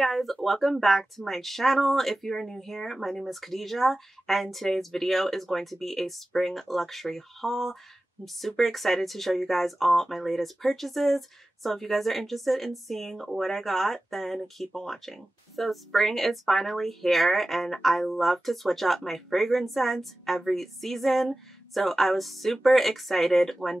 guys, welcome back to my channel. If you are new here, my name is Kadeja and today's video is going to be a spring luxury haul. I'm super excited to show you guys all my latest purchases. So if you guys are interested in seeing what I got, then keep on watching. So spring is finally here and I love to switch up my fragrance scents every season. So I was super excited when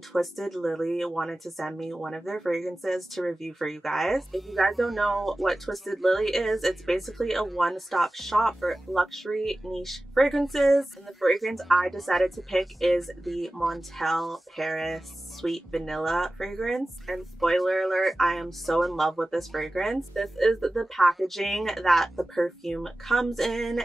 Twisted Lily wanted to send me one of their fragrances to review for you guys. If you guys don't know what Twisted Lily is, it's basically a one-stop shop for luxury niche fragrances. And the fragrance I decided to pick is the Montale Paris Sweet Vanilla fragrance. And spoiler alert, I am so in love with this fragrance. This is the packaging that the perfume comes in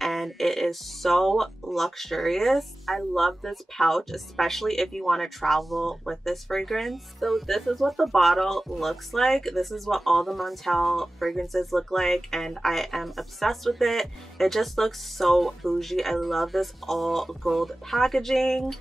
and it is so luxurious. I love this pouch, especially if you want to travel with this fragrance. So this is what the bottle looks like. This is what all the Montale fragrances look like and I am obsessed with it. It just looks so bougie. I love this all gold packaging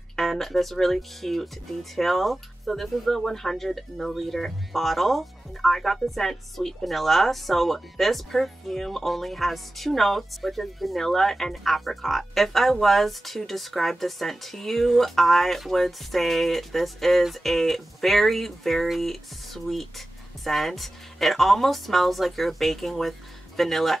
and this really cute detail. So this is the 100 milliliter bottle and I got the scent Sweet Vanilla. So this perfume only has two notes, which is vanilla and apricot. If I was to describe the scent to you, I would say this is a very, very sweet scent. It almost smells like you're baking with vanilla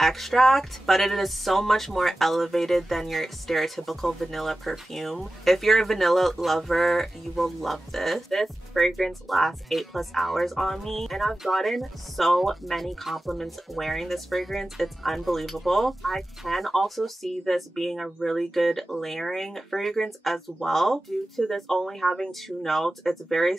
extract, but it is so much more elevated than your stereotypical vanilla perfume. If you're a vanilla lover, you will love this. This fragrance lasts 8 plus hours on me, and I've gotten so many compliments wearing this fragrance. It's unbelievable. I can also see this being a really good layering fragrance as well. Due to this only having two notes, it's very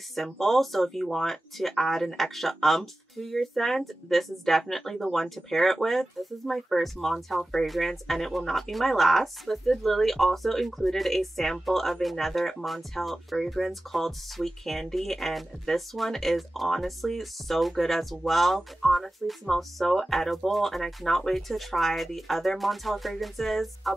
simple, so if you want to add an extra umph to your scent, this is definitely the one to pair it with. This is my first Montale fragrance and it will not be my last. Twisted Lily also included a sample of another Montale fragrance called Sweet Candy and this one is honestly so good as well. It honestly smells so edible and I cannot wait to try the other Montale fragrances. I'll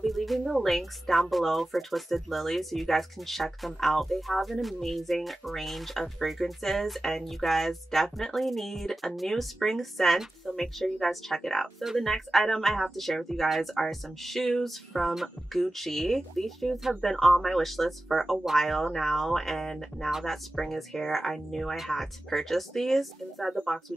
be leaving the links down below for Twisted Lily so you guys can check them out. They have an amazing range of fragrances and you guys definitely need a new spring scent, so make sure you guys check it out. So the next item I have to share with you guys are some shoes from Gucci. These shoes have been on my wish list for a while now, and now that spring is here, I knew I had to purchase these. Inside the box, we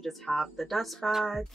just have the dust bag.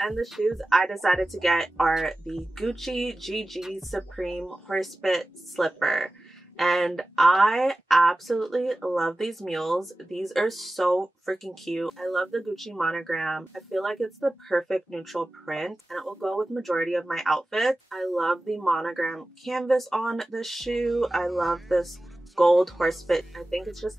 And the shoes I decided to get are the Gucci GG Supreme Horsebit Slipper and I absolutely love these mules. These are so freaking cute. I love the Gucci monogram. I feel like it's the perfect neutral print and it will go with majority of my outfits. I love the monogram canvas on the shoe. I love this gold horse bit. I think it's just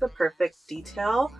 the perfect detail.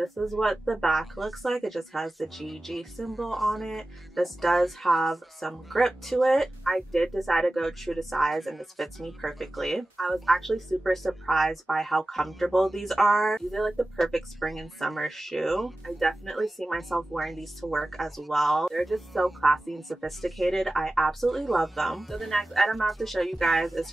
This is what the back looks like. It just has the GG symbol on it. This does have some grip to it. I did decide to go true to size and this fits me perfectly. I was actually super surprised by how comfortable these are. These are like the perfect spring and summer shoe. I definitely see myself wearing these to work as well. They're just so classy and sophisticated. I absolutely love them. So the next item I have to show you guys is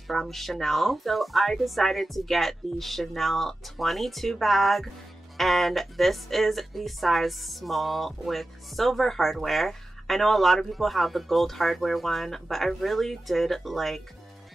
from Chanel. So I decided to get the Chanel 22 bag and this is the size small with silver hardware. I know a lot of people have the gold hardware one, but I really did like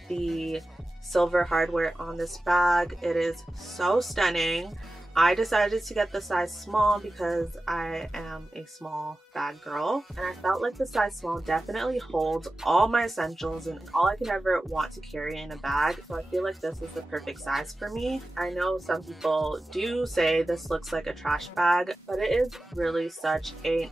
the silver hardware on this bag. It is so stunning. I decided to get the size small because I am a small bag girl and I felt like the size small definitely holds all my essentials and all I can ever want to carry in a bag so I feel like this is the perfect size for me. I know some people do say this looks like a trash bag but it is really such a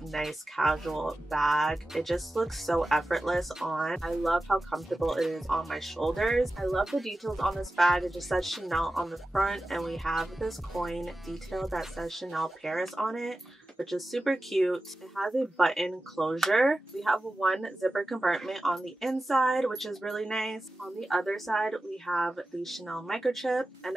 nice casual bag. It just looks so effortless on. I love how comfortable it is on my shoulders. I love the details on this bag. It just says Chanel on the front and we have this coin detail that says Chanel Paris on it which is super cute. It has a button closure. We have one zipper compartment on the inside, which is really nice. On the other side, we have the Chanel microchip. And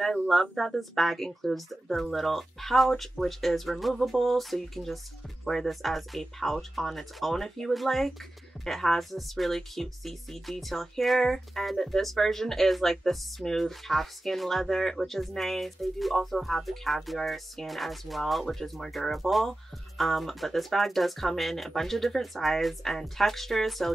I love that this bag includes the little pouch, which is removable. So you can just wear this as a pouch on its own if you would like. It has this really cute CC detail here. And this version is like the smooth calfskin leather, which is nice. They do also have the caviar skin as well, which is more durable. Um, but this bag does come in a bunch of different size and textures, so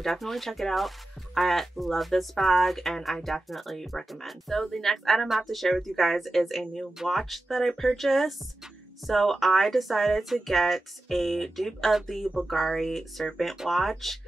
definitely check it out. I love this bag and I definitely recommend. So the next item I have to share with you guys is a new watch that I purchased. So I decided to get a dupe of the Bulgari Serpent watch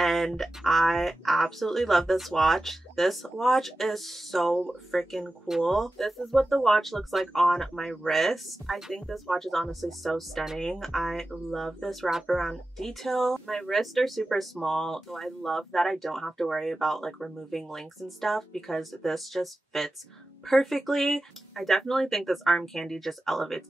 and I absolutely love this watch. This watch is so freaking cool. This is what the watch looks like on my wrist. I think this watch is honestly so stunning. I love this wraparound detail. My wrists are super small, so I love that I don't have to worry about like removing links and stuff because this just fits perfectly. I definitely think this arm candy just elevates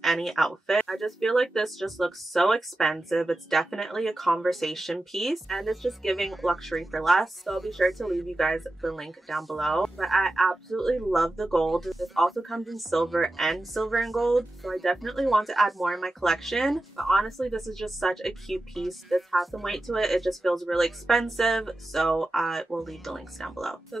any outfit. I just feel like this just looks so expensive. It's definitely a conversation piece and it's just giving luxury for less. So I'll be sure to leave you guys the link down below. But I absolutely love the gold. This also comes in silver and silver and gold. So I definitely want to add more in my collection. But honestly, this is just such a cute piece. This has some weight to it. It just feels really expensive. So I will leave the links down below. So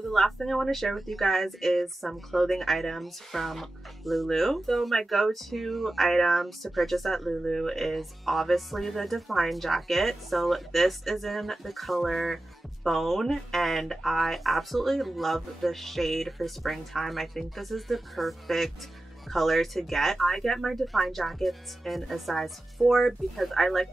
the last thing I want to share with you guys is some items from Lulu. So my go-to items to purchase at Lulu is obviously the Define jacket. So this is in the color Bone and I absolutely love the shade for springtime. I think this is the perfect color to get. I get my Define jackets in a size 4 because I like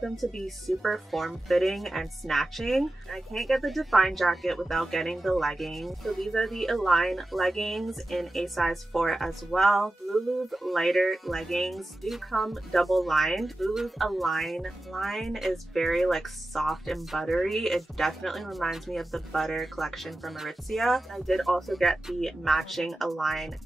them to be super form-fitting and snatching. I can't get the Define jacket without getting the leggings. So these are the Align leggings in a size 4 as well. Lulu's lighter leggings do come double lined. Lulu's Align line is very like soft and buttery. It definitely reminds me of the butter collection from Aritzia. I did also get the matching Align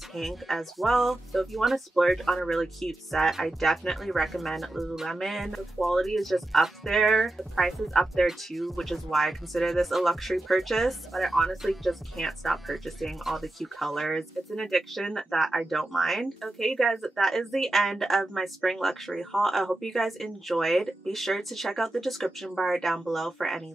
tank as well. So if you want to splurge on a really cute set, I definitely recommend Lululemon. The quality is just up there. The price is up there too, which is why I consider this a luxury purchase. But I honestly just can't stop purchasing all the cute colors. It's an addiction that I don't mind. Okay, you guys, that is the end of my spring luxury haul. I hope you guys enjoyed. Be sure to check out the description bar down below for any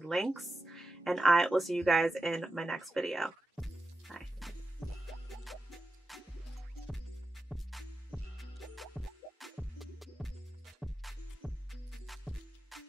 links. And I will see you guys in my next video.